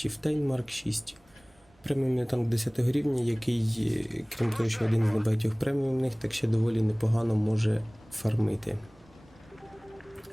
Chieftain Mark 6. Преміумний танк 10 рівня, який, е, крім того, що один з небагатьох преміумних, так ще доволі непогано може фармити.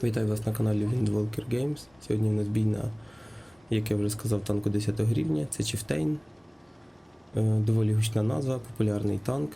Вітаю вас на каналі Windwalker Games. Сьогодні у нас бій на, як я вже сказав, танку 10 рівня. Це Chieftain. Е, Доволі гучна назва, популярний танк.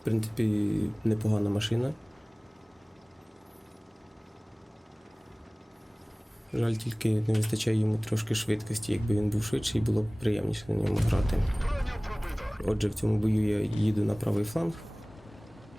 В принципі, непогана машина. Жаль, тільки не вистачає йому трошки швидкості. Якби він був швидший, було б приємніше на ньому грати. Отже, в цьому бою я їду на правий фланг.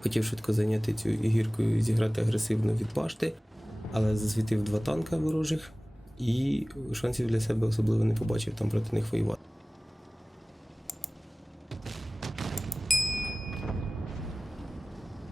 Хотів швидко зайняти цю гірку і зіграти агресивно від башти, але засвітив два танка ворожих і шансів для себе особливо не побачив там проти них воювати.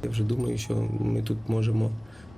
Я вже думаю, що ми тут можемо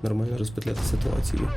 нормально розпетляти ситуацію.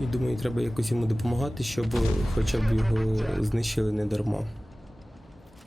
І думаю, треба якось йому допомагати, щоб хоча б його знищили не дарма.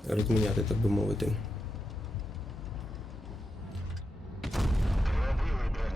Розміняти, так би мовити.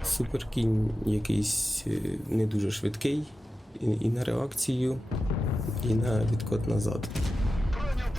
Суперкінь якийсь е, не дуже швидкий і, на реакцію, і на відкот назад.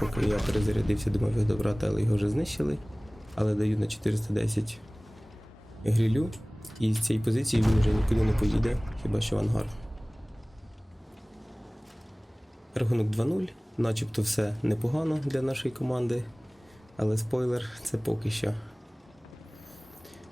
Поки я перезарядився, думав його добрати, але його вже знищили. Але даю на 410 грилю. І з цієї позиції він вже нікуди не поїде, хіба що в ангар. Рахунок 2-0, начебто все непогано для нашої команди, але спойлер це поки що.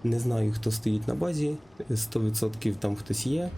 Не знаю, хто стоїть на базі, 100% там хтось є.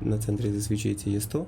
На центрі засвідчується є 100.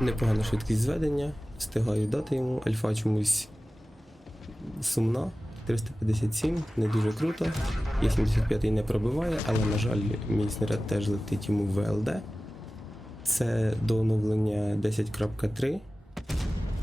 Непогана швидкість зведення, встигаю дати йому. Альфа чомусь сумна. 357, не дуже круто. Є 75 не пробиває, але, на жаль, мій снаряд теж летить йому в ВЛД. Це до оновлення 10.3.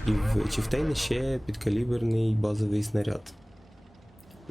І в Чифтейні ще підкаліберний базовий снаряд.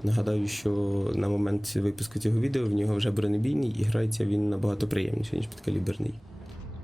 Нагадаю, що на момент випуску цього відео в нього вже бронебійний і грається він набагато приємніше, ніж підкаліберний.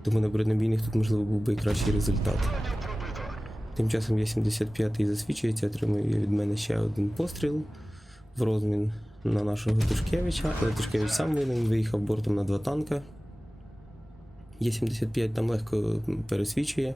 Тому на бронебійних тут можливо був би кращий результат. Тим часом я 75-й засвідчується, отримує від мене ще один постріл в розмін на нашого Тушкевича, але Тушкевич сам винен, виїхав бортом на два танка. Є75 там легко пересвічує,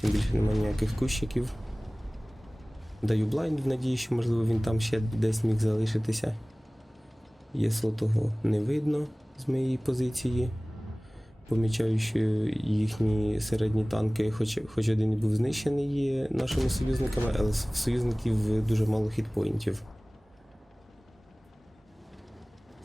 тим більше немає ніяких кущиків. Даю блайнд в надії, що можливо він там ще десь міг залишитися. Є сотого не видно з моєї позиції. Помічаю, що їхні середні танки, хоч, хоч один і був знищений нашими союзниками, але в союзників дуже мало хітпоінтів.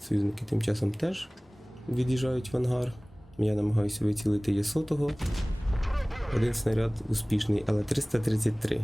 Союзники тим часом теж від'їжджають в ангар. Я намагаюся вицілити є сотого. Один снаряд успішний, але 333.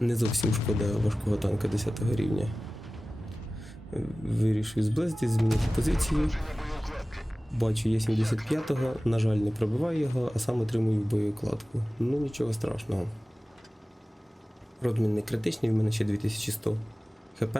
Не зовсім шкода важкого танка 10 рівня. Вирішую зблизити, змінити позицію. Бачу є 75-го, на жаль, не пробиваю його, а сам отримую боєкладку. Ну нічого страшного. Родмін не критичний, в мене ще 2100 хп.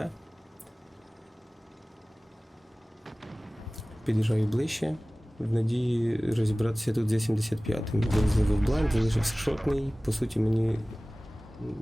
Під'їжджаю ближче. В надії розібратися тут з 75-м. Він зловив блайнд, залишився шотний. По суті, мені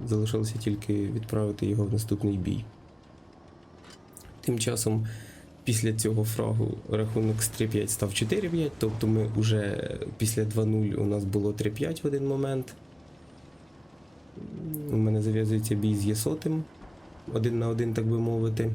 залишилося тільки відправити його в наступний бій. Тим часом, після цього фрагу рахунок з 3-5 став 4-5, тобто ми вже після 2-0 у нас було 3-5 в один момент. У мене зав'язується бій з Єсотим, один на один, так би мовити.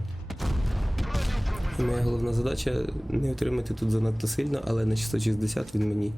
І моя головна задача не отримати тут занадто сильно, але на 660 він мені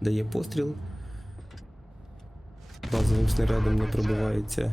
дає постріл. Базовим снарядом не пробивається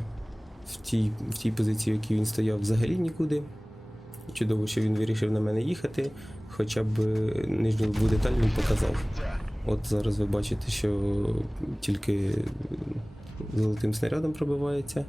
в тій, в тій позиції, в якій він стояв взагалі нікуди. Чудово, що він вирішив на мене їхати, хоча б е, нижню лобову деталь він показав. От зараз ви бачите, що тільки золотим снарядом пробивається.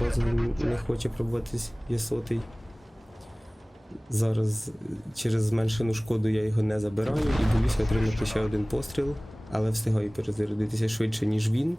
Базовим не хоче пробуватись є сотий. Зараз через зменшену шкоду я його не забираю і боюся отримати ще один постріл, але встигаю перезарядитися швидше, ніж він.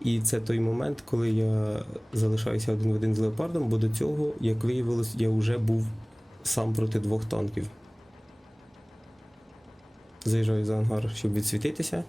І це той момент, коли я залишаюся один в один з леопардом, бо до цього, як виявилось, я вже був сам проти двох танків. Заїжджаю за ангар, щоб відсвітитися.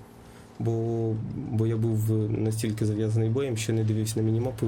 бо, бо я був настільки зав'язаний боєм, що не дивився на мінімапу,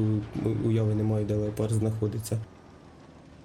уяви не маю, де леопард знаходиться.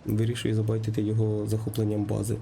Вирішую забайтити його захопленням бази.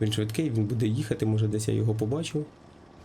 Він швидкий, він буде їхати, може десь я його побачу.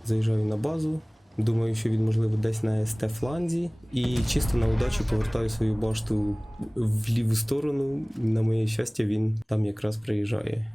Заїжджаю на базу. Думаю, що він, можливо, десь на СТ фланзі. І чисто на удачу повертаю свою башту в ліву сторону. На моє щастя, він там якраз приїжджає.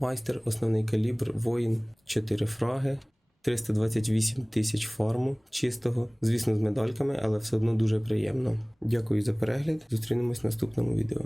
Майстер, основний калібр, воїн, 4 фраги, 328 тисяч фарму чистого, звісно, з медальками, але все одно дуже приємно. Дякую за перегляд. Зустрінемось в наступному відео.